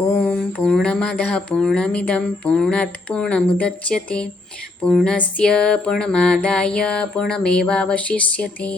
ઓમ પૂર્ણમદઃ પૂર્ણમિદં પૂર્ણાત પૂર્ણમુદચ્યતે પૂર્ણસ્ય પૂર્ણમાદાય પૂર્ણમેવાવશિષ્યતે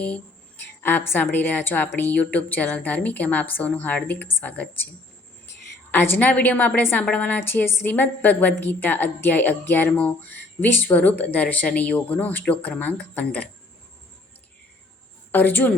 આપ સાંભળી રહ્યા છો આપણી યુટ્યુબ ચેનલ ધાર્મિક એમાં આપ સૌનું હાર્દિક સ્વાગત છે આજના વિડીયોમાં આપણે સાંભળવાના છીએ શ્રીમદ ભગવદ્ ગીતા અધ્યાય અગિયારમો વિશ્વરૂપ દર્શન યોગનો શ્લોક ક્રમાંક પંદર અર્જુન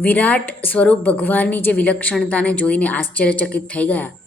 વિરાટ સ્વરૂપ ભગવાનની જે વિલક્ષણતાને જોઈને આશ્ચર્યચકિત થઈ ગયા.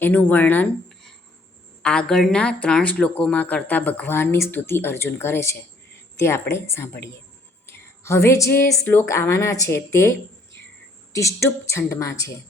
એનું વર્ણન આગળના ત્રણ શ્લોકોમાં કરતાં ભગવાનની સ્તુતિ અર્જુન કરે છે. તે આપણે સાંભળીએ. હવે જે શ્લોક આવવાના છે તે ત્રિષ્ટુપ છંદમાં છે.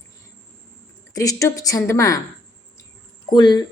ત્રિષ્ટુપ છંદમાં કુલ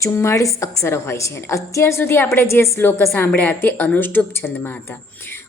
ચુમ્માળીસ અક્ષરો હોય છે. અત્યાર સુધી આપણે જે શ્લોક સાંભળ્યા તે અનુષ્ટુપ છંદમાં હતા.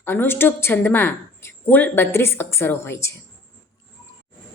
અનુષ્ટુપ છંદમાં કુલ બત્રીસ અક્ષરો હોય છે.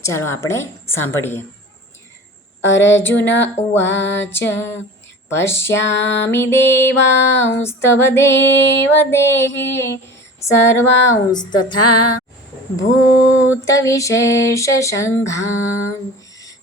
ચાલો આપણે સાંભળીએ. અર્જુન ઉવાચ, પશ્યામિ દેવાંસ્તવ દેવ દેહે સર્વાંસ્તથા ભૂતવિશેષસંઘાન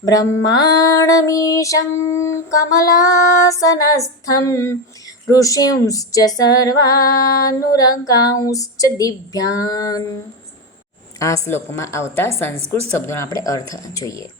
બ્રહ્માણમીશં કમલાસનસ્થં ઋષિંશ્ચ સર્વાનુરંકાંશ્ચ દિવ્યાન આ શ્લોકમાં આવતા સંસ્કૃત શબ્દોનો આપણે અર્થ જોઈએ.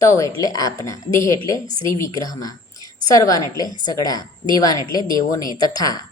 તવ એટલે આપના, દેહ એટલે શ્રી વિગ્રહમાં સર્વાન એટલે સગડા, દેવાન એટલે દેવોને, તથા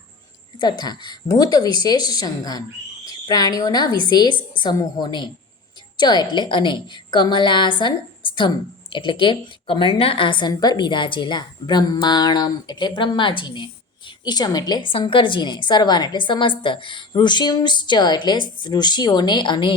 તથા, ભૂત વિશેષ સંઘાન, પ્રાણીઓના વિશેષ સમૂહોને, ચ એટલે અને, કમલાસન સ્તંભ એટલે કે, કમળના આસન પર બિરાજેલા બ્રહ્માણમ એટલે બ્રહ્માજીને. ઈશમ એટલે શંકરજીને, સર્વાન એટલે સમસ્ત ઋષિંશ્ચ એટલે ઋષિઓને અને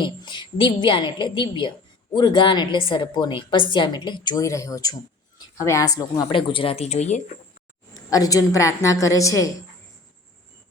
દિવ્યાન એટલે દિવ્ય, ઉર્ગાન એટલે સર્પોને, પશ્યામ એટલે જોઈ રહ્યો છું. હવે આ શ્લોકનું આપણે ગુજરાતી જોઈએ. અર્જુન પ્રાર્થના કરે છે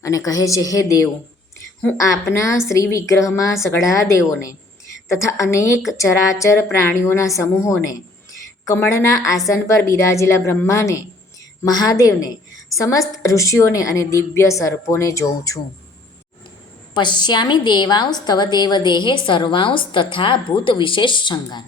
અને કહે છે, હે દેવ, હું આપના શ્રી વિગ્રહમાં સગળા દેવોને તથા અનેક ચરાચર પ્રાણીઓના સમૂહોને, કમળના આસન પર બિરાજેલા બ્રહ્માને, મહાદેવને સમસ્ત ઋષિઓને અને દિવ્ય સર્પોને જોઉં છું. પશ્યામી દેવાંશ તવ દેવ દેહે સર્વાંશ તથા ભૂત વિશેષ સંગાન.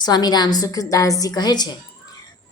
સ્વામી રામસુખદાસજી કહે છે,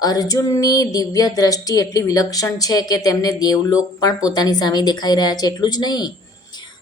અર્જુનની દિવ્ય દ્રષ્ટિ એટલી વિલક્ષણ છે કે તેમને દેવલોક પણ પોતાની સામે દેખાઈ રહ્યા છે, એટલું જ નહીં.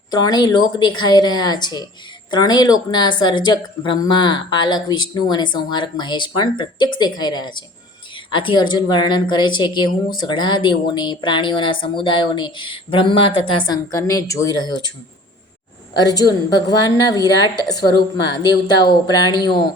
ત્રણેય લોક દેખાઈ રહ્યા છે. ત્રણેય લોકના સર્જક બ્રહ્મા, પાલક, વિષ્ણુ અને સંહારક મહેશ પણ પ્રત્યક્ષ દેખાઈ રહ્યા છે. આથી અર્જુન વર્ણન કરે છે કે હું સઘળા દેવોને, પ્રાણીઓના સમુદાયોને, બ્રહ્મા તથા શંકરને જોઈ રહ્યો છું. અર્જુન ભગવાનના વિરાટ સ્વરૂપમાં દેવતાઓ, પ્રાણીઓ,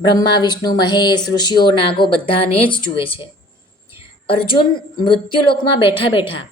બ્રહ્મા, વિષ્ણુ, મહેશ, ઋષિઓ, નાગો બધાને જ જુએ છે. અર્જુન મૃત્યુલોકમાં બેઠા બેઠા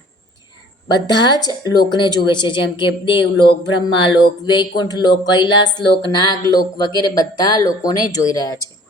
બધા જ લોકને જુએ છે, જેમ કે દેવલોક, બ્રહ્માલોક વૈકુંઠ લોક કૈલાસ લોક નાગલોક વગેરે બધા લોકોને જોઈ રહ્યા છે.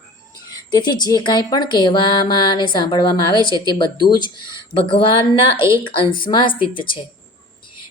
તેથી જે કાંઈ પણ કહેવામાં અને સાંભળવામાં આવે છે તે બધું જ ભગવાનના એક અંશમાં સ્થિત છે.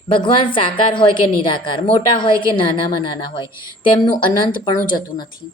ભગવાન સાકાર હોય કે નિરાકાર, મોટા હોય કે નાનામાં નાના હોય, તેમનું અનંતપણું જતું નથી.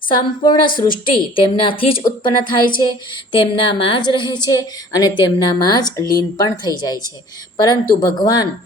સંપૂર્ણ સૃષ્ટિ તેમનાથી જ ઉત્પન્ન થાય છે, તેમનામાં જ રહે છે અને તેમનામાં જ લીન પણ થઈ જાય છે. પરંતુ ભગવાન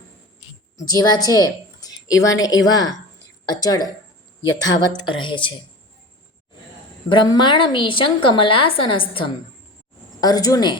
જેવા છે, એવાને એવા અચળ, યથાવત રહે છે. બ્રહ્માંડ મીશં કમલાસનસ્થમ. અર્જુને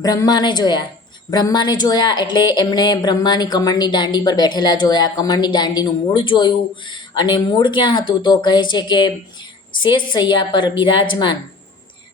બ્રહ્માને જોયા. બ્રહ્માને જોયા એટલે એમણે બ્રહ્માની કમળની દાંડી પર બેઠેલા જોયા. કમળની દાંડીનું મૂળ જોયું અને મૂળ ક્યાં હતું તો કહે છે કે શેષ સૈયા પર બિરાજમાન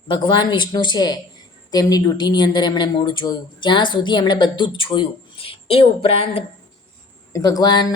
ભગવાન વિષ્ણુ છે. તેમની ડૂટીની અંદર એમણે મૂળ જોયું. ત્યાં સુધી એમણે બધું જ જોયું એ ઉપરાંત ભગવાન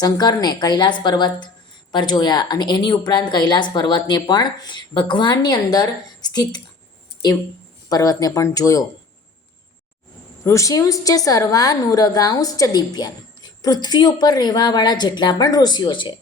શંકરને કૈલાસ પર્વત પર જોયા અને એની ઉપરાંત કૈલાસ પર્વતને પણ ભગવાનની અંદર સ્થિત એ પર્વતને પણ જોયો. ઋષિંશ્ચ સર્વા નુરગાંશ્ચ દિવ્યાન. પૃથ્વી ઉપર રહેવાવાળા જેટલા પણ ઋષિઓ છે,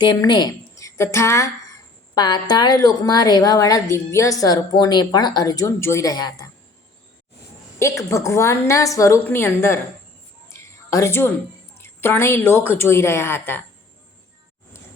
તેમને તથા પાતાળ લોકમાં રહેવાવાળા દિવ્ય સર્પોને પણ અર્જુન જોઈ રહ્યા હતા. એક ભગવાનના સ્વરૂપની અંદર અર્જુન ત્રણેય લોક જોઈ રહ્યા હતા.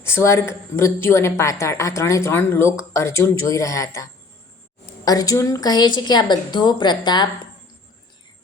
સ્વર્ગ, મૃત્યુ અને પાતાળ આ ત્રણે ત્રણ લોક અર્જુન જોઈ રહ્યા હતા. અર્જુન કહે છે કે આ બધો પ્રતાપ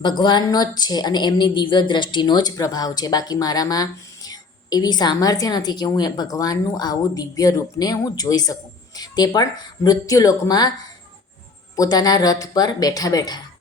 ભગવાનનો જ છે અને એમની દિવ્ય દ્રષ્ટિનો જ પ્રભાવ છે. બાકી મારામાં એવી સામર્થ્ય નથી કે હું ભગવાનનું આવું દિવ્ય રૂપને હું જોઈ શકું. તે પણ મૃત્યુલોકમાં પોતાના રથ પર બેઠા બેઠા.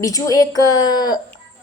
બીજું એક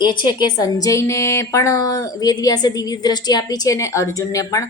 એ છે કે સંજયને પણ વેદવ્યાસે દિવ્ય દ્રષ્ટિ આપી છે અને અર્જુનને પણ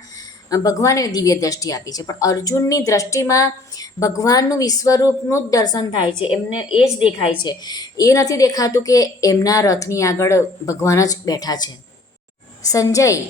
ભગવાને દિવ્ય દ્રષ્ટિ આપી છે. પણ અર્જુનની દ્રષ્ટિમાં ભગવાનનું વિશ્વરૂપનું જ દર્શન થાય છે, એમને એ જ દેખાય છે. એ નથી દેખાતું કે એમના રથની આગળ ભગવાન જ બેઠા છે. સંજય,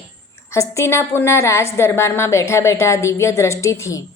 હસ્તિનાપુરના રાજ દરબારમાં બેઠા બેઠા દિવ્ય દ્રષ્ટિથી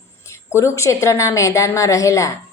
કુરુક્ષેત્રના મેદાનમાં રહેલા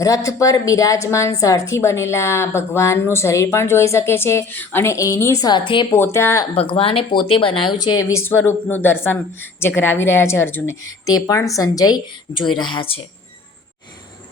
રથ પર બિરાજમાન સારથી બનેલા ભગવાનનું શરીર પણ જોઈ શકે છે અને એની સાથે પોતા ભગવાને પોતે બનાવ્યું છે વિશ્વરૂપનું દર્શન જે કરાવી રહ્યા છે અર્જુનને તે પણ સંજય જોઈ રહ્યા છે.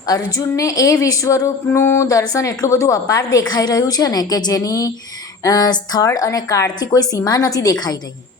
અર્જુનને એ વિશ્વરૂપનું દર્શન એટલું બધું અપાર દેખાઈ રહ્યું છે ને કે જેની સ્થળ અને કાળથી કોઈ સીમા નથી દેખાઈ રહી.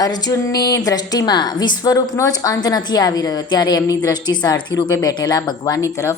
અર્જુનની દ્રષ્ટિમાં વિશ્વરૂપનો જ અંત નથી આવી રહ્યો. ત્યારે એમની દ્રષ્ટિ સારથી રૂપે બેઠેલા ભગવાનની તરફ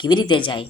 કેવી રીતે જાય?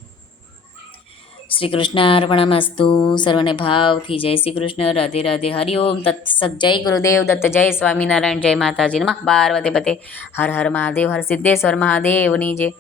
શ્રી કૃષ્ણ અર્પણમસ્તુ. સર્વને ભાવથી જય શ્રી કૃષ્ણ રાધે. રાધે હરિઓમ તત્સત જય ગુરુદેવ દત્ત. જય સ્વામિનારાયણ. જય માતાજી નમઃ. પાર્વતે પતે. હર હર મહાદેવ. હર સિદ્ધેશ્વર મહાદેવની જે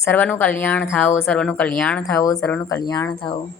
સર્વનું કલ્યાણ થાઓ. સર્વનું કલ્યાણ થાઓ. સર્વનું કલ્યાણ થાઓ.